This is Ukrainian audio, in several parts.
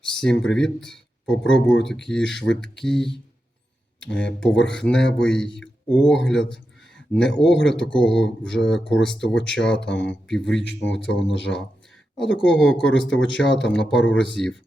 Всім привіт! Попробую такий швидкий е, поверхневий огляд. Не огляд такого вже користувача там, піврічного цього ножа, а такого користувача там, на пару разів.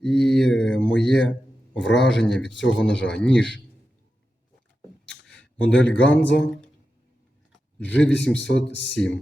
І е, моє враження від цього ножа. Ніж. Модель Ganzo G807.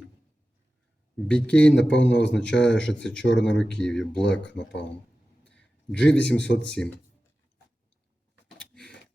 BK, напевно, означає, що це чорне руків'я. Black, напевно. G807.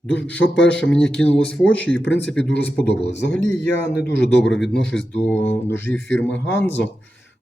Дуже- Що перше мені кинулось в очі і, в принципі, дуже сподобалось. Взагалі, я не дуже добре відношусь до ножів фірми Ganzo.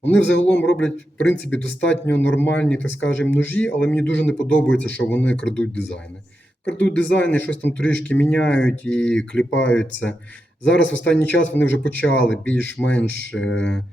Вони взагалом роблять, в принципі, достатньо нормальні, так скажемо, ножі, але мені дуже не подобається, що вони крадуть дизайни. Крадуть дизайни, щось там трішки міняють і кліпаються. Зараз в останній час вони вже почали більш-менш. Е-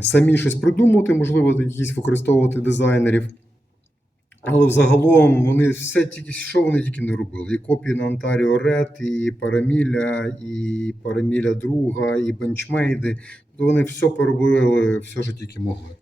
самі щось придумувати, можливо, якісь використовувати дизайнерів. Але взагалом вони все тільки що вони тільки не робили. І копії на Ontario Red, і Параміля, і Параміля Друга, і бенчмейди. То вони все поробили, все, що тільки могли.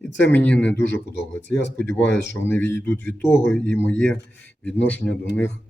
І це мені не дуже подобається. Я сподіваюся, що вони відійдуть від того, і моє відношення до них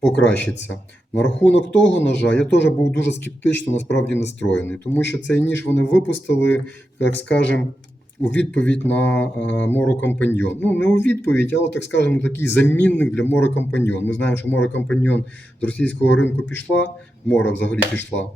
покращиться. На рахунок того ножа я теж був дуже скептично насправді настроєний, тому що цей ніж вони випустили, так скажемо, у відповідь на е, Моро Компаньйон. Ну, не у відповідь, але так скажемо, такий замінник для Моро Компаньйон. Ми знаємо, що Моро Компаньйон з російського ринку пішла, Мора взагалі пішла.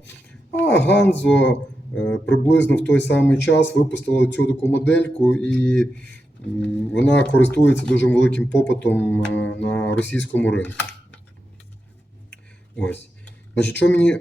А Ганзо е, приблизно в той самий час випустила цю таку модельку, і вона користується дуже великим попитом е, на російському ринку. Ось. Значить, що мені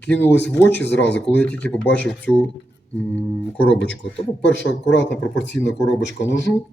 кинулось в очі зразу, коли я тільки побачив цю м, коробочку. То, по-перше, акуратна пропорційна коробочка ножу.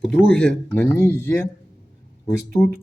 По-друге, на ній є ось тут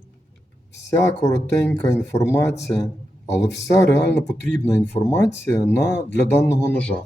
вся коротенька інформація, але вся реально потрібна інформація на, для даного ножа.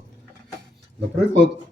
Наприклад,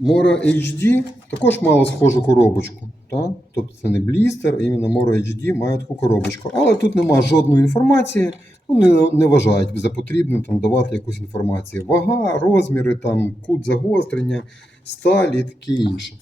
Mora HD також мала схожу коробочку. Та? Тобто це не блістер, іменно Mora HD має таку коробочку. Але тут немає жодної інформації. Вони не, не вважають за потрібним там, давати якусь інформацію. Вага, розміри, там, кут загострення, сталь і таке інше.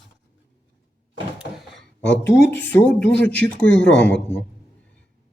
А тут все дуже чітко і грамотно.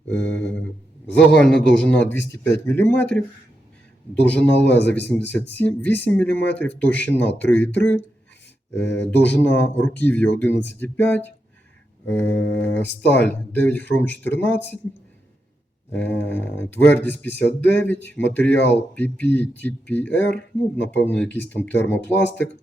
Е, загальна довжина 205 мм, довжина леза 88 мм, товщина 3,3 Е, довжина руків'я 11,5, е, сталь 9 хром 14, е, твердість 59, матеріал PP TPR, ну, напевно, якийсь там термопластик.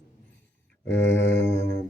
Е,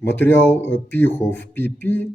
Матеріал е, піхов PP,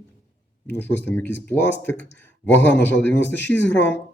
ну, щось там, якийсь пластик. Вага ножа 96 грам.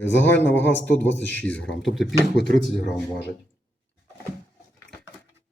е, Загальна вага 126 грам. Тобто піхви 30 грам важать.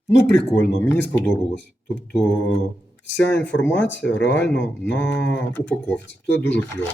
Ну, прикольно, мені сподобалось. Тобто, вся інформація реально на упаковці. Це дуже кльово.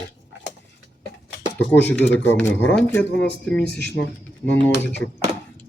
Також іде така в них гарантія 12-місячна на ножичок.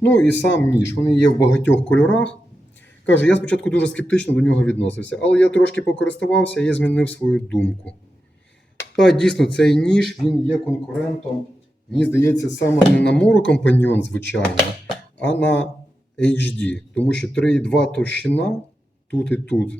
Ну і сам ніж. Вони є в багатьох кольорах. Кажу, я спочатку дуже скептично до нього відносився, але я трошки покористувався і змінив свою думку. Та дійсно, цей ніж він є конкурентом. Мені здається, саме не на Moro Companion, звичайно, а на HD. Тому що 3,2 товщина тут і тут.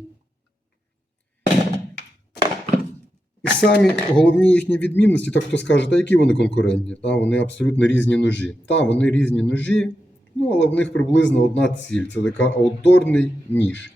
І самі головні їхні відмінності, так хто скаже, та які вони конкурентні? Та, вони абсолютно різні ножі. Та, вони різні ножі, ну, але в них приблизно одна ціль. Це така аутдорний ніж.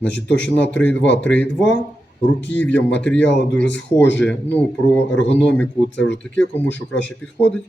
Значить, товщина 3,2, 3,2. Руків'я, матеріали дуже схожі. Ну, про ергономіку це вже таке, кому що краще підходить.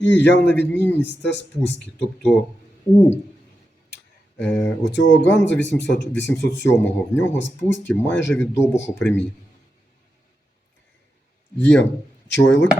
І явна відмінність це спуски. Тобто у е, оцього Ганзо 800, 807 в нього спуски майже від добуху прямі. Є чойлик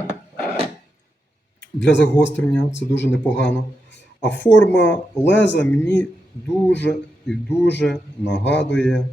для загострення, це дуже непогано. А форма леза мені дуже і дуже нагадує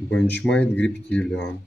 Benchmade Griptila.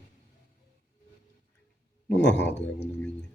Ну, нагадує воно мені.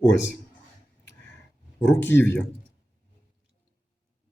Ось. Руків'я.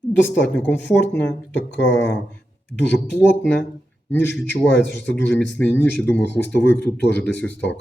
Достатньо комфортне, така дуже плотне. Ніж відчувається, що це дуже міцний ніж. Я думаю, хвостовик тут теж десь ось так.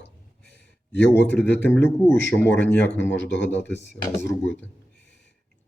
Є отвір для темляку, що море ніяк не може догадатись е, зробити.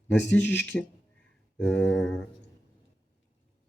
На стічечки Е,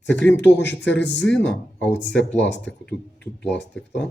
Це крім того, що це резина, а оце пластик, тут, тут пластик, так?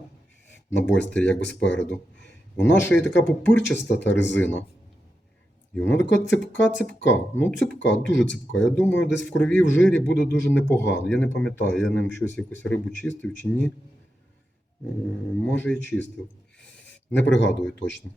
На больстері, якби спереду. Вона ще й така попирчаста та резина. І вона така ципка-ципка. Ну, ципка, дуже ципка. Я думаю, десь в крові в жирі буде дуже непогано. Я не пам'ятаю, я ним щось якусь рибу чистив чи ні. Може і чистив. Не пригадую точно.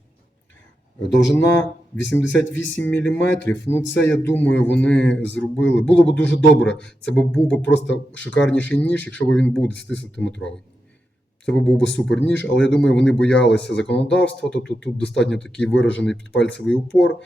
Довжина 88 мм. Ну, це, я думаю, вони зробили. Було б дуже добре. Це б був би просто шикарніший ніж, якщо б він був 10 сантиметровий. Це б був би супер ніж, але я думаю, вони боялися законодавства, тобто тут достатньо такий виражений підпальцевий упор,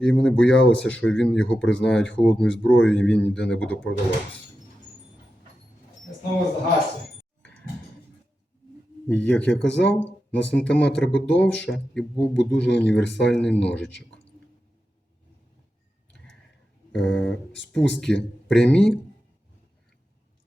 і вони боялися, що він його признають холодною зброєю і він ніде не буде продаватися. Я знову. І як я казав, на сантиметр би довше і був би дуже універсальний ножичок. Е, спуски прямі.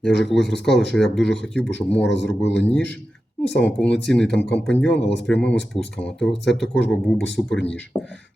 Я вже колись розказував, що я б дуже хотів, би, щоб Мора зробила ніж. Ну, саме повноцінний там компаньйон, але з прямими спусками. То Це б також був би супер ніж.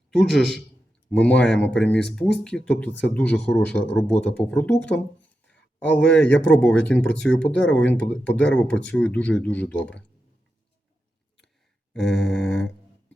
Тут же ж ми маємо прямі спустки, тобто це дуже хороша робота по продуктам. Але я пробував, як він працює по дереву, він по дереву працює дуже і дуже добре. Е,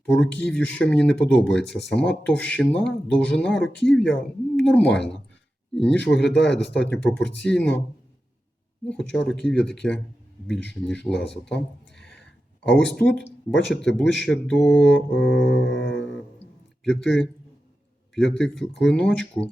по руків'ю, що мені не подобається, сама товщина, довжина руків'я ну, нормальна. І ніж виглядає достатньо пропорційно. Ну, Хоча руків'я таке більше, ніж лезо. Там. А ось тут, бачите, ближче до е, 5 П'яти клиночку,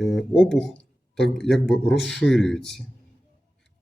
е, обух так якби розширюється.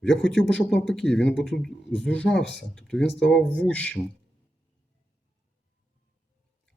Я хотів би, щоб навпаки, він би тут зужався, тобто він ставав вущим.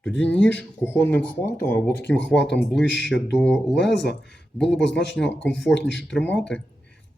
Тоді ніж кухонним хватом або таким хватом ближче до леза було б значно комфортніше тримати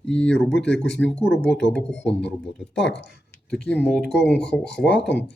і робити якусь мілку роботу або кухонну роботу. Так, таким молотковим хватом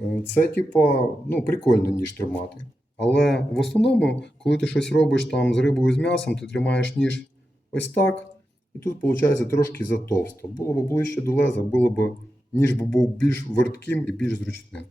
е, це, типу, ну, прикольно ніж тримати. Але в основному, коли ти щось робиш там з рибою з м'ясом, ти тримаєш ніж ось так, і тут виходить трошки затовсто. Було б ближче до леза, було б ніж би був більш вертким і більш зручним.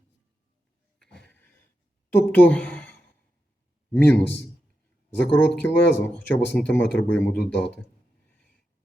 Тобто, мінус. За коротке лезо, хоча б сантиметр би йому додати.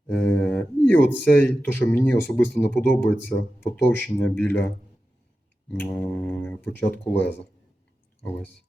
Е, і оцей, то, що мені особисто не подобається, потовщення біля е, початку леза. Ось.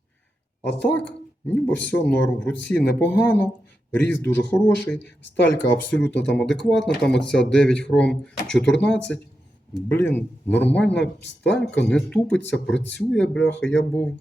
А так, ніби все норм. В руці непогано, ріст дуже хороший, сталька абсолютно там адекватна, там оця 9 хром 14. Блін, нормальна сталька, не тупиться, працює, бляха. Я був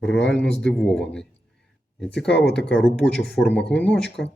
реально здивований. Цікава така робоча форма клиночка.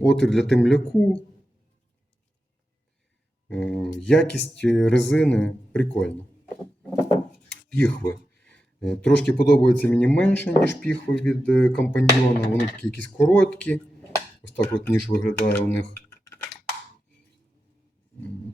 Отвір для темляку. Е, Якість резини прикольна. Піхви. Е, Трошки подобаються мені менше, ніж піхви від е, компаньйона. Вони такі якісь короткі. Ось так от ніж виглядає у них.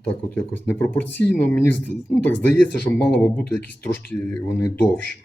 Так от якось непропорційно. Мені ну, так здається, що мало би бути якісь трошки вони довші.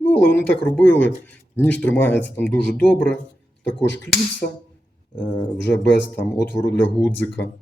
Ну, але вони так робили. Ніж тримається там дуже добре. Також кліпса, е, вже без там отвору для гудзика.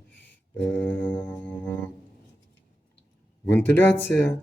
Вентиляція,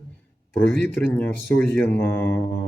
провітрення, все є на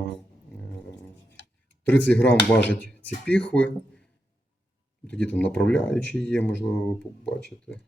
е, 30 грам важать ці піхви. Такі там направляючі є, можливо, ви побачите.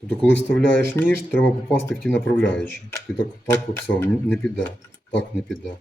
Тобто, коли вставляєш ніж, треба попасти в ті направляючі. Ти так, так от не піде. Так не піде.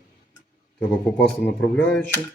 Треба попасти в направляючі,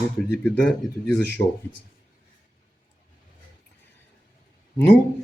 і тоді піде, і тоді защелкнеться. Ну,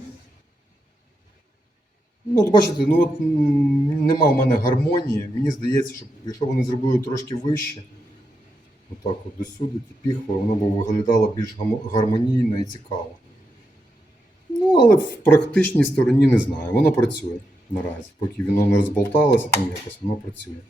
ну, от бачите, ну от нема в мене гармонії. Мені здається, що якщо вони зробили трошки вище, отак от до сюди, ті піхви, воно б виглядало більш гармонійно і цікаво. Ну, але в практичній стороні не знаю. Воно працює наразі. Поки воно не розболталося, там якось воно працює.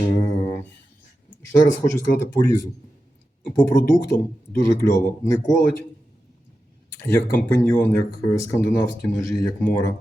Е, ще раз хочу сказати по різу. По продуктам дуже кльово. Не колить, як компаньйон, як е, скандинавські ножі, як мора,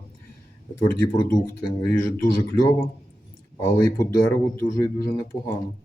тверді продукти. Ріже дуже кльово, але і по дереву дуже і дуже непогано.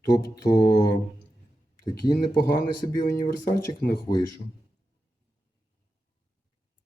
Тобто такий непоганий собі універсальчик них вийшов.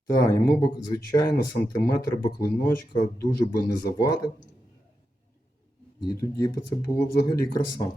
Так, йому б, звичайно, сантиметр би клиночка дуже би не завадив. І тоді б це було взагалі краса.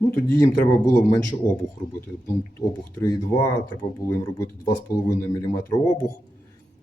Ну, тоді їм треба було менше обух робити. Ну, обух 3,2, треба було їм робити 2,5 мм обух,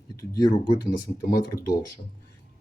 і тоді робити на сантиметр довше.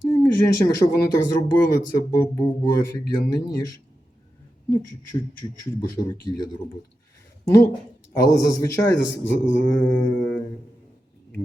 Ну, і між іншим, якщо б вони так зробили, це був, би офігенний ніж. Ну, чуть-чуть, би ще руків'я доробити. Ну, але зазвичай,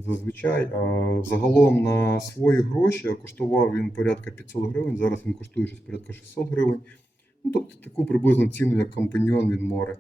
зазвичай, а загалом на свої гроші коштував він порядка 500 гривень, зараз він коштує щось порядка 600 гривень. Ну, тобто таку приблизно ціну, як компаньйон від море.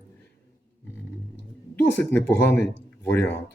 Досить непоганий варіант.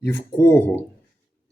І в кого,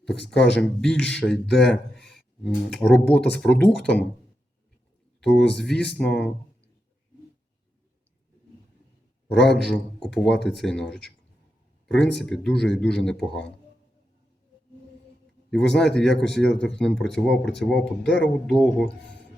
так скажемо, більше йде робота з продуктами, то, звісно, раджу купувати цей ножичок. В принципі, дуже і дуже непогано. І ви знаєте, якось я так ним працював, працював по дереву довго,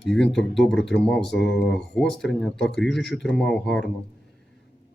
і він так добре тримав за гострення, так ріжучу тримав гарно.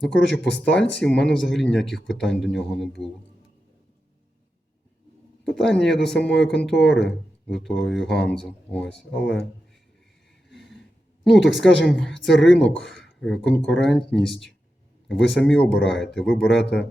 Ну, коротше, по стальці в мене взагалі ніяких питань до нього не було. Питання є до самої контори, до тої Ганзо. Ось, але. Ну, так скажемо, це ринок, е, конкурентність. Ви самі обираєте. Ви берете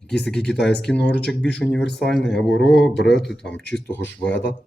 якийсь такий китайський ножичок більш універсальний, або берете там чистого шведа.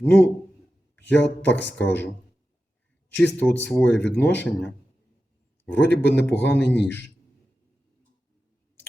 Ну, я так скажу. Чисто от своє відношення, вроді би непоганий ніж.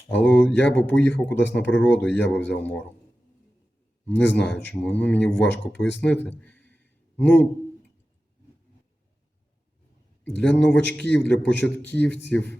Але я би поїхав кудись на природу, і я би взяв мору. Не знаю чому. Ну, мені важко пояснити. Ну, для новачків, для початківців,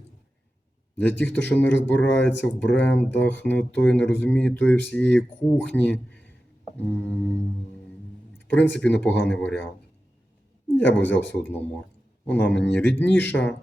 для тих, хто ще не розбирається в брендах, не той не розуміє тої всієї кухні. Принципі, непоганий варіант. Я би взяв все одно мор. Вона мені рідніша,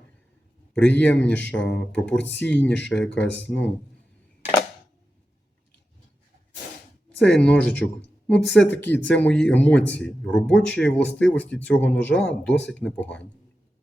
приємніша, пропорційніша якась. Ну. Цей ножичок. Ну, це такі, це мої емоції. Робочі властивості цього ножа досить непогані.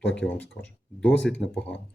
Так я вам скажу. Досить непогано.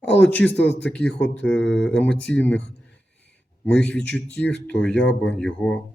Але чисто з таких от е, емоційних моїх відчуттів, то я би його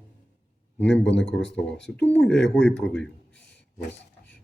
ним би не користувався. Тому я його і продаю. Ось.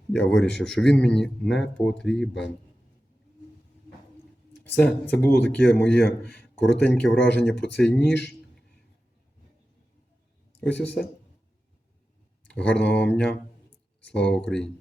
Я вирішив, що він мені не потрібен. Все, це було таке моє коротеньке враження про цей ніж. Ось і все. Гарного вам дня. Слава Україні!